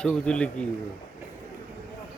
ছবি তুলে কি?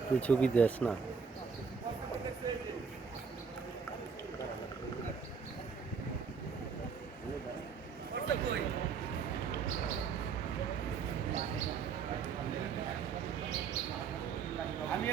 তুই ছবি দেস না। আমি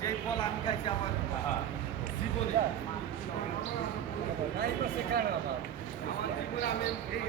যে ফল আমি খাইছি আমার জীবনে। আমার জীবনে আমি এই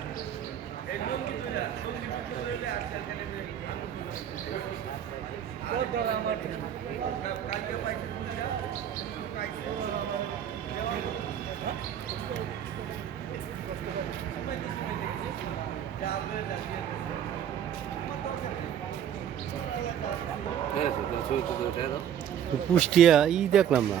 পুষ্টিয়া ই দেখলাম না